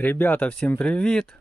Ребята, всім привіт!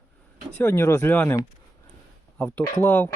Сьогодні розглянемо автоклав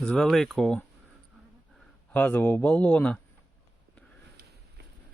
з великого газового балона.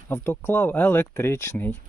Автоклав електричний.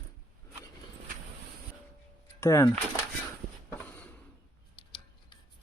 Тен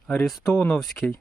Арістоновський.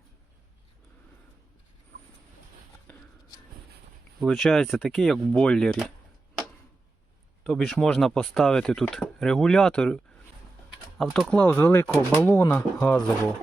Получається такий, як в бойлері. Тобі ж можна поставити тут регулятор. Автоклав з великого балона газового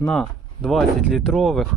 на 20 літрових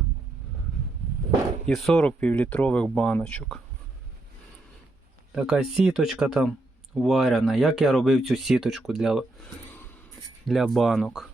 і 40 півлітрових баночок. Така сіточка там варена. Як я робив цю сіточку для, для банок.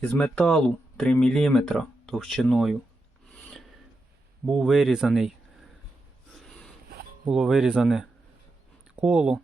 Із металу 3 мм товщиною. Був вирізаний. Було вирізане коло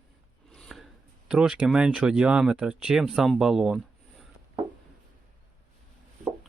трошки меншого діаметра, чим сам балон.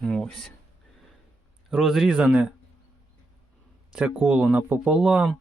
Ось. Розрізане це коло напополам.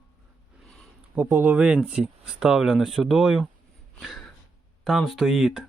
По половинці вставлено сюдою. Там стоїть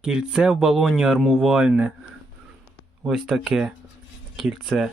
кільце в балоні армувальне. Ось таке кільце.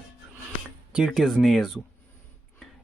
Тільки знизу.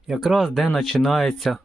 Якраз де починається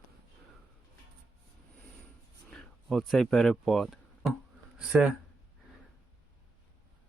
оцей перепад. Все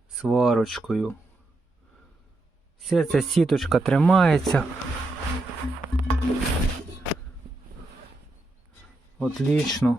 сварочкою. Вся ця сіточка тримається. Отлично.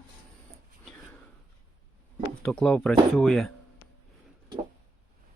Автоклав працює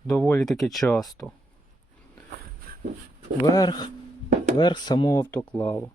доволі таки часто. Верх, верх самого автоклаву.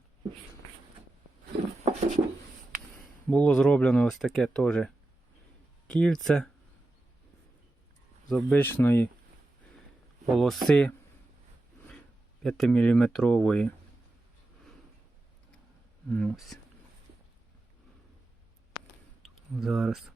Було зроблено ось таке теж кільце з обичної полоси 5 мм. Ось. Зараз.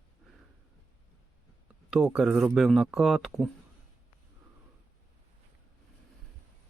Токар зробив накатку.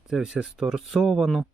Це все сторцовано.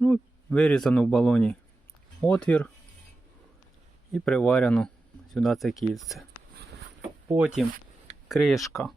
Ну, вирізано в балоні отвір і приварено сюди це кільце. Потім кришка.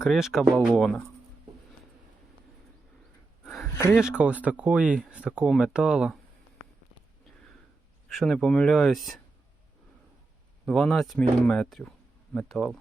Кришка балона. Кришка ось такої, з такого металу. Якщо не помиляюсь, 12 мм металу.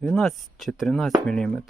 12 чи 13 мм.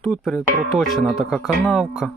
Тут проточена така канавка.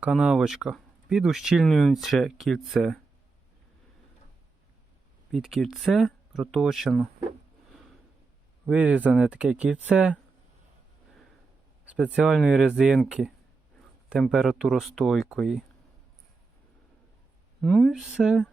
Канавочка. Під ущільнююче кільце. Під кільце проточено. Вирізане таке кільце спеціальної резинки температуростойкої. Ну і все.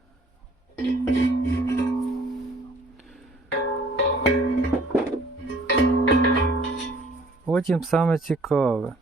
Потім саме цікаве.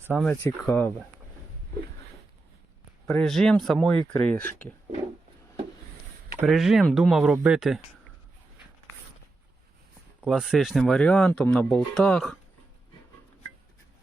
Саме цікаве. Прижим самої кришки. Прижим думав робити класичним варіантом на болтах.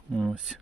Ось.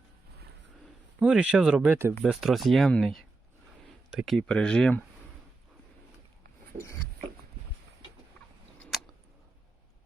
Ну, вирішив зробити безтроз'ємний такий прижим.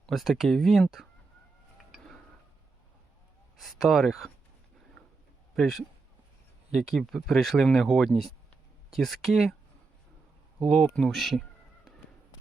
Ось такий вінт старих, які прийшли в негодність тіски, лопнувші.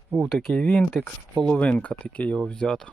Був такий вінтик, половинка таки його взята.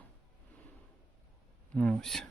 Ось.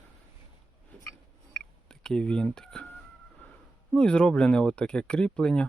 Такий вінтик. Ну і зроблене от таке кріплення.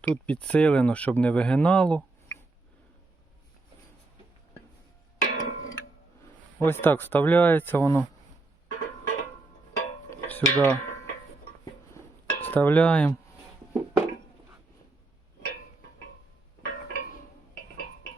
Тут підсилено, щоб не вигинало. Ось так вставляється воно. Сюди вставляємо.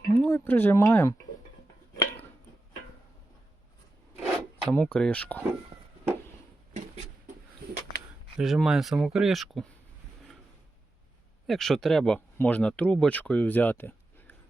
Ну і прижимаємо саму кришку. Прижимаємо саму кришку. Якщо треба, можна трубочкою взяти,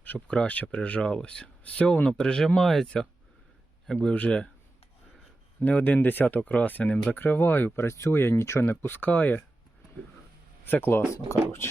щоб краще прижалося. Все воно прижимається, якби вже не один десяток раз я ним закриваю, працює, нічого не пускає. Все класно, коротше.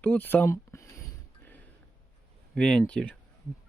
Тут сам вентиль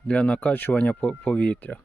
для накачування повітря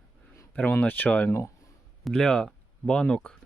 первоначально. Для банок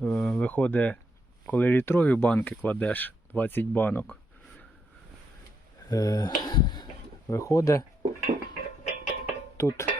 е, виходить, коли літрові банки кладеш 20 банок. Е, виходить тут,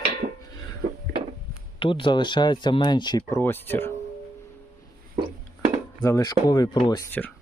тут залишається менший простір. Залишковий простір.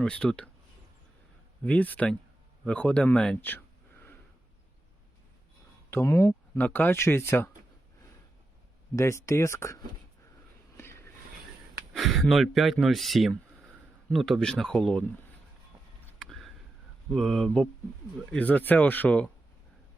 Ось тут відстань виходить менше. Тому накачується десь тиск 0,5-0,7. Ну, тобі ж на холодну. Е, Бо із-за цього, що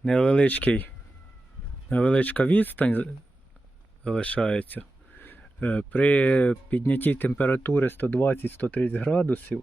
невеличкий, невеличка відстань залишається, е, при піднятті температури 120-130 градусів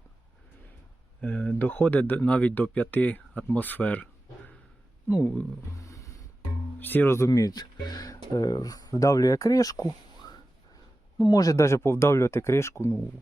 е, доходить навіть до 5 атмосфер. Ну, всі розуміють. Е, Вдавлює кришку. Ну, може навіть повдавлювати кришку, ну,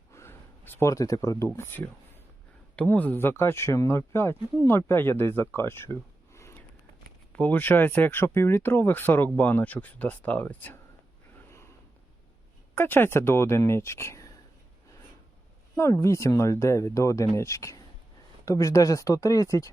спортити продукцію. Тому закачуємо 0,5. Ну, 0,5 я десь закачую. Получається, якщо півлітрових 40 баночок сюди ставиться, качається до одинички. 0,8-0,9 до одинички. Тобі ж навіть 130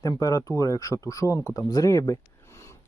температура, якщо тушонку там з риби,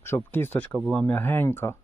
щоб кісточка була м'ягенька,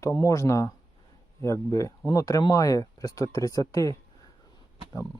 то можна, якби, воно тримає при 130, там,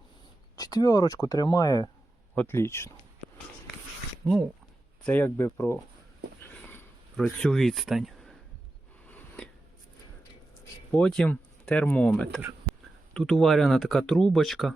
четверочку тримає отлично. Ну, це якби про, про цю відстань. Потім термометр. Тут уварена така трубочка.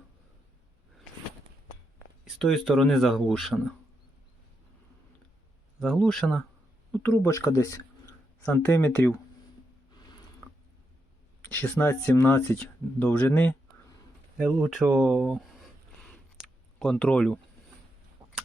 І з тої сторони заглушена. Заглушена. Ну, трубочка десь сантиметрів 16-17 довжини для лучшого контролю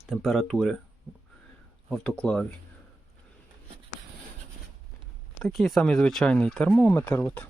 температури автоклаві. Такий самий звичайний термометр. От.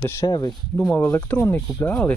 Дешевий. Думав електронний купляв, але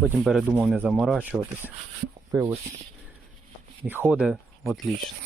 потім передумав не заморачуватися. Купив ось і ходить отлично.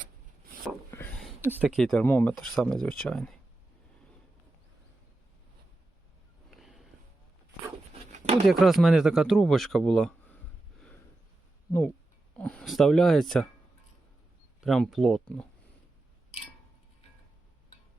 Ось такий термометр, самий звичайний. Тут якраз в мене така трубочка була. Ну, вставляється прям плотно.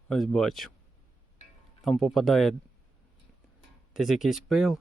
Ось бачу. Там попадає десь якийсь пил.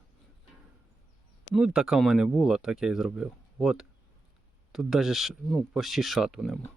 Ну, така в мене була, так я і зробив. От. Тут навіть ну, почти шату нема.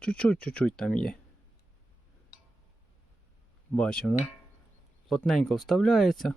Чуть-чуть, чуть-чуть там є. Бачимо, да? Плотненько вставляється.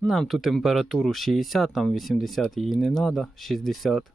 Нам ту температуру 60, там 80 її не треба, 60.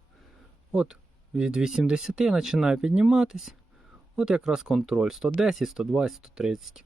От від 80 починає підніматись. От якраз контроль 110, 120, 130.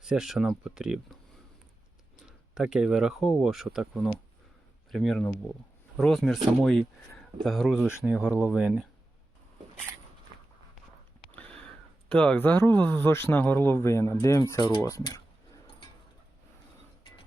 Все, що нам потрібно. Так я і вираховував, що так воно примірно було. Розмір самої загрузочної горловини. Так, загрузочна горловина. Дивимося розмір.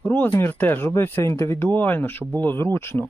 Розмір теж робився індивідуально, щоб було зручно.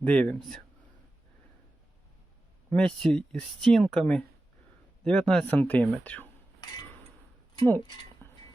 Дивимося. Вместе із стінками 19 см. Ну,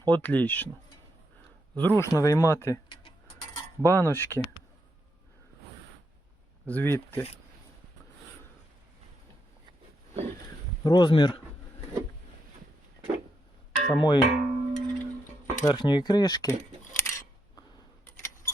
отлично. Зручно виймати баночки звідти. Розмір самої верхньої кришки.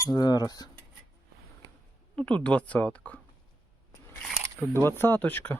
Зараз. Ну тут двадцатка. Тут двадцаточка.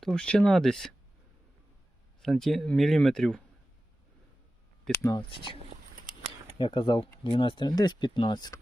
Товщина десь санті... міліметрів 15. Я казав 12, десь 15.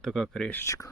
Така кришечка.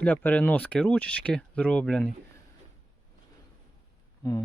Для переноски ручечки зроблені.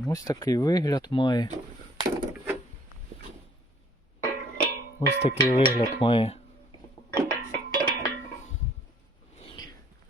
Ось такий вигляд має. Ось такий вигляд має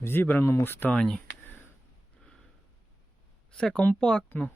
в зібраному стані. Все компактно.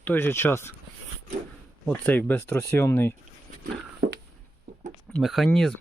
В той же час оцей безтросйомний механізм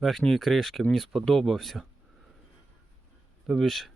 верхньої кришки мені сподобався. Тобі ж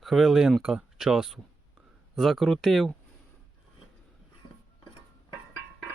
хвилинка часу. Закрутив.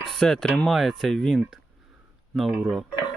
Все тримає цей винт на ура.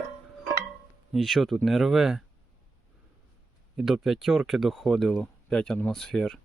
Нічого тут не рве. І до п'ятерки доходило 5 атмосфер.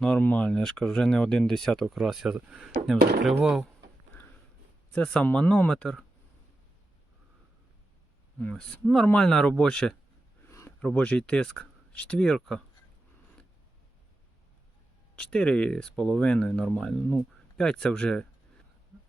Нормально, я ж кажу, вже не один десяток раз я ним закривав. Це сам манометр. Ось. Нормальна робоча, робочий тиск. Четвірка. 4,5 нормально. Ну, 5 це вже,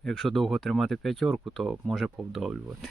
якщо довго тримати п'ятерку, то може повдавлювати.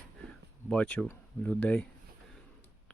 Бачив людей.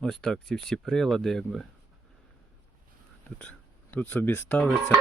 Ось так ці всі прилади, якби. Тут, тут собі ставиться.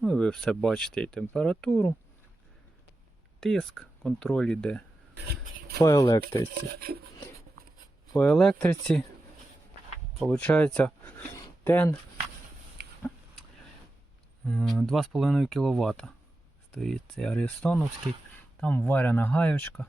Ну і ви все бачите і температуру, тиск, контроль іде. По електриці. По електриці, виходить, тен 2,5 кВт. Стоїть цей Арістоновський. Там варяна гаючка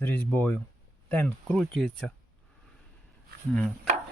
з різьбою. Тен вкрутюється.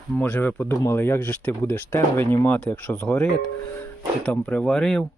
Може ви подумали, як же ж ти будеш тен винімати, якщо згорить, ти там приварив.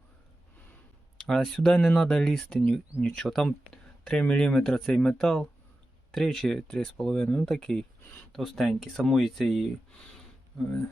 А сюди не треба лізти нічого. Там 3 мм цей метал, 3 чи 3,5, ну такий товстенький, самої цієї е,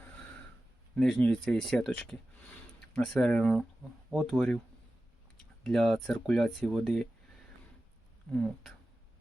нижньої цієї сіточки. Насверено отворів для циркуляції води. От.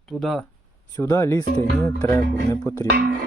Туди, сюди лізти не треба, не потрібно.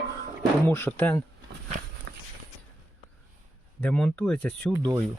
Тому що тен демонтується сюдою.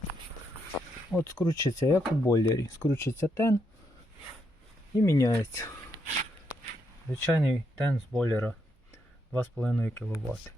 От скручується, як у бойлері. Скручується тен і міняється. Звичайний тен з бойлера 2,5 кВт.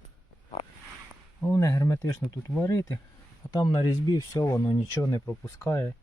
Головне герметично тут варити, а там на різьбі все воно нічого не пропускає.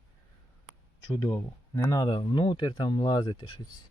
Чудово. Не треба внутрь там лазити, щось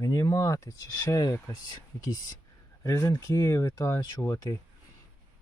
винімати, чи ще якась, якісь резинки витачувати.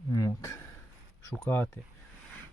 От. Шукати.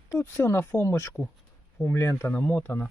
Тут все на фомочку. Фом лента намотана.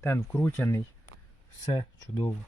Тен вкрутяний. Все чудово.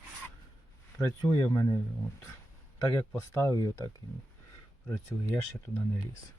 Працює в мене. От. Так як поставив, так і працює. Я ще туди не ліз.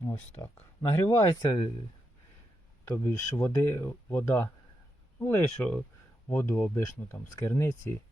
Ось так. Нагрівається тобі ж води, вода. Ну, лише воду обичну там з керниці,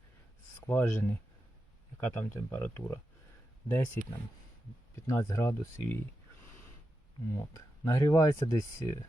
з скважини. Яка там температура? 10, там, 15 градусів. І, от. Нагрівається десь е,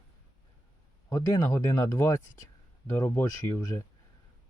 година, година 20 до робочої вже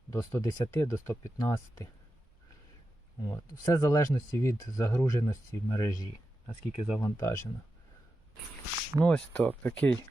до 110, до 115. От. Все в залежності від загруженості мережі, наскільки завантажена. Ну ось так, такий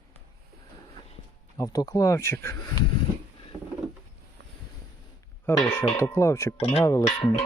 автоклавчик. Хороший автоклавчик, понравилось мені.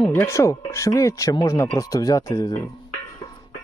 Ну, якщо швидше, можна просто взяти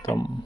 там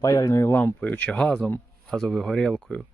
паяльною лампою чи газом, газовою горілкою,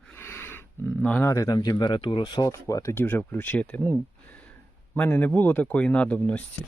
нагнати там температуру сотку, а тоді вже включити. Ну, в мене не було такої надобності,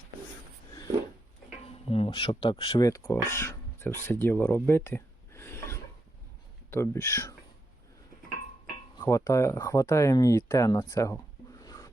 ну, щоб так швидко це все діло робити. Тобі ж хватає, хватає мені і тена цього.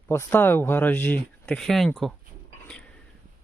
Поставив в гаражі тихенько,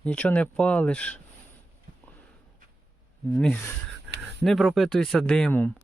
нічого не палиш, не, не пропитуйся димом.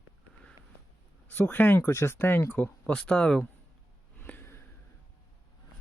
Сухенько, чистенько поставив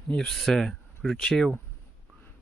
і все. Включив.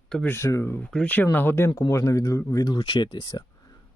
Тобі ж включив на годинку, можна відлу- відлучитися.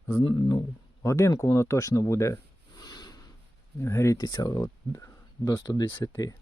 Ну, годинку воно точно буде грітися от, до 110.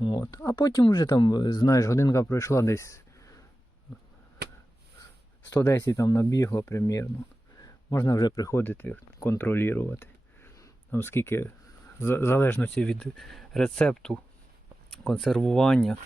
От. А потім вже там, знаєш, годинка пройшла десь 110 там набігло примірно. Можна вже приходити контролювати. Там скільки, залежності від рецепту, консервування,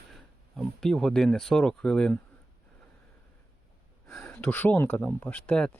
там півгодини, 40 хвилин. Тушонка, там, паштет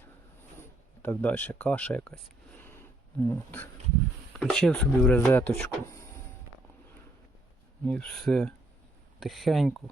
і так далі, каша якась. От. Включив собі в розеточку. І все тихенько.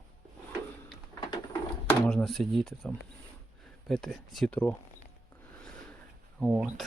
Можна сидіти там, пити сітро. От.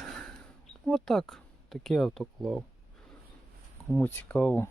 От так. Такий автоклав. Кому цікаво,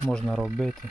можна робити.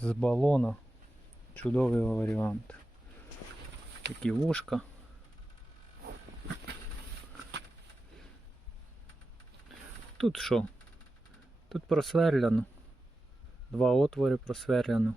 З балона. Чудовий варіант. Такі вушка. Тут що? Тут просверляно. Два отвори просверляно.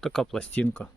Така пластинка.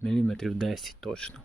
Міліметрів 10 точно.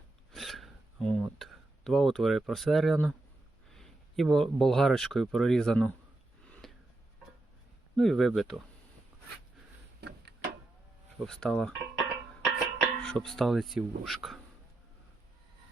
От. Два отвори просверляно. І болгарочкою прорізано. Ну і вибито. Щоб стала. Щоб стали ці вушка.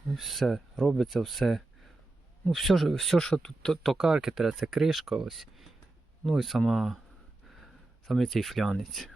І все. Робиться все. Ну, все, все що тут токарки треба, це кришка ось. Ну і сама. Саме цей флянець.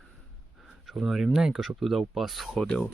Щоб воно рівненько, щоб туди в паз входило.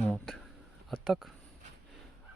От. А так.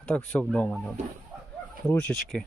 А так все вдома. Да. Ручечки,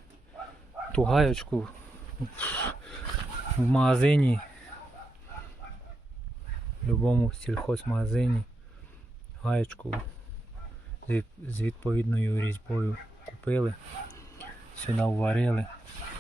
ту гаєчку в магазині. В будь-якому сільхозмагазині. Гаєчку з відповідною різьбою купили. Сюди вварили.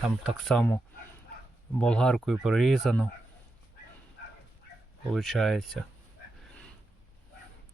Там так само болгаркою прорізано. Получається.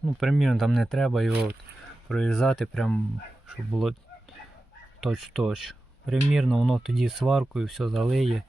Ну, примірно там не треба його прорізати, прям, щоб було точ-точ. Примірно воно тоді сваркою все залиє,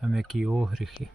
там які огріхи.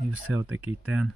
І все отакий тен.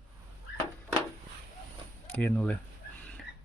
Кинули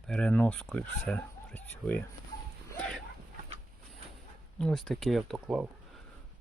переноску і все працює. Ось такий автоклав.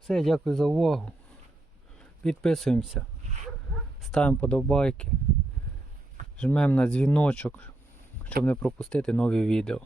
Все, дякую за увагу. Підписуємося, ставимо подобайки, жмемо на дзвіночок, щоб не пропустити нові відео.